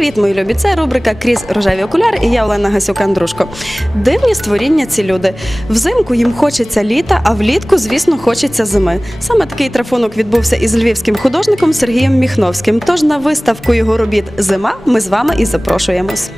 Привіт, мої любі! Це рубрика Крізь рожеві окуляри і я Олена Гасюк Андрушко. Дивні створіння ці люди. Взимку їм хочеться літа, а влітку, звісно, хочеться зими. Саме такий трафунок відбувся із львівським художником Сергієм Міхновським. Тож на виставку його робіт Зима ми з вами і запрошуємось.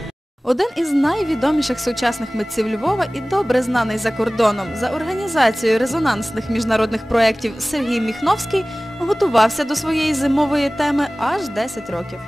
Один із найвідоміших сучасних митців Львова і добре знаний за кордоном за організацією резонансних міжнародних проєктів Сергій Міхновський готувався до своєї зимової теми аж 10 років.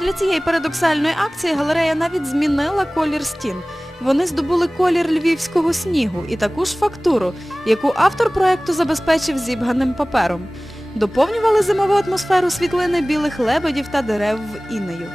Для цієї парадоксальної акції галерея навіть змінила колір стін. Вони здобули колір львівського снігу і таку ж фактуру, яку автор проєкту забезпечив зібганим папером. Доповнювали зимову атмосферу світлини білих лебедів та дерев в інею.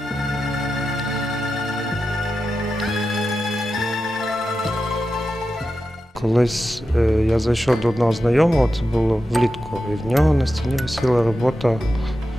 Колись е, я зайшов до одного знайомого, це було влітку, і в нього на стіні висіла робота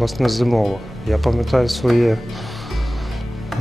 власне зимова. Я пам'ятаю своє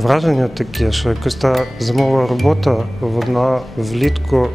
враження таке, що якось та зимова робота, вона влітку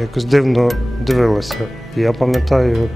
якось дивно дивилася. Я пам'ятаю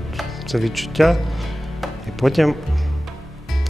це відчуття. І потім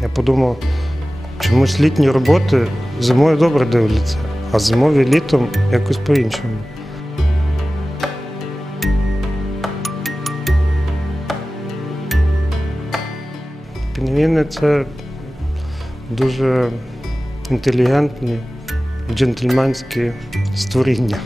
я подумав, чомусь літні роботи зимою добре дивляться, а зимові літом якось по-іншому. Пінгвіни це дуже інтелігентні, джентльменські створіння.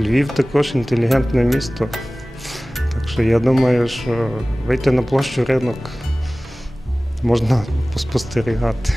Львів також інтелігентне місто. Так що я думаю, що вийти на площу ринок можна поспостерігати.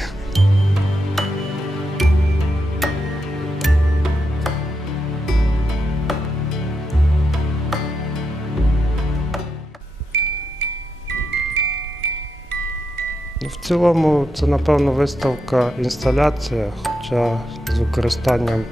Ну, в цілому це, напевно, виставка інсталяція, хоча з використанням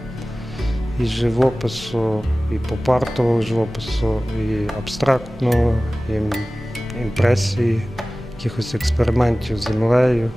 і живопису, і попартового живопису, і абстрактного, і імпресії, якихось експериментів з землею.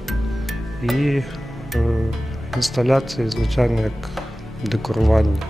І е, інсталяції, звичайно, як декорування.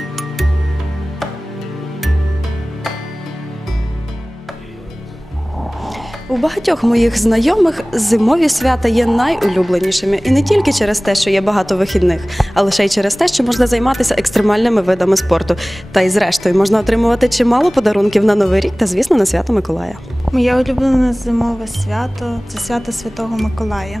У багатьох моїх знайомих зимові свята є найулюбленішими. І не тільки через те, що є багато вихідних, а лише й через те, що можна займатися екстремальними видами спорту. Та й зрештою можна отримувати чимало подарунків на Новий рік та, звісно, на свято Миколая. Моє улюблене зимове свято це свято Святого Миколая.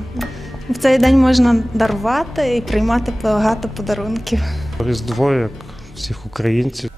В цей день можна дарувати і приймати багато подарунків. Різдво, як всіх українців.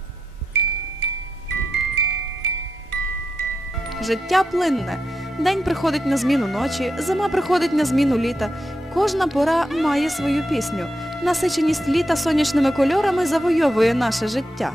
Життя плинне. День приходить на зміну ночі, зима приходить на зміну літа. Кожна пора має свою пісню. Насиченість літа сонячними кольорами завойовує наше життя.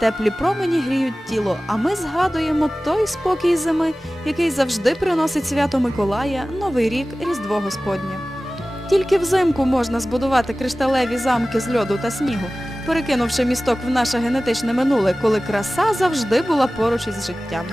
Теплі промені гріють тіло, а ми згадуємо той спокій зими, який завжди приносить свято Миколая, Новий рік, Різдво Господнє. Тільки взимку можна збудувати кришталеві замки з льоду та снігу, перекинувши місток в наше генетичне минуле, коли краса завжди була поруч із життям.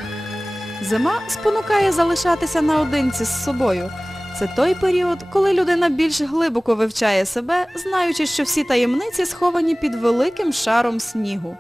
Зима спонукає залишатися наодинці з собою. Це той період, коли людина більш глибоко вивчає себе, знаючи, що всі таємниці сховані під великим шаром снігу.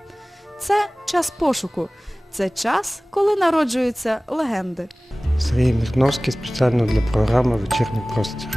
Це час пошуку. Це час, коли народжуються легенди. Сергій Міхновський спеціально для програми Вечірній простір.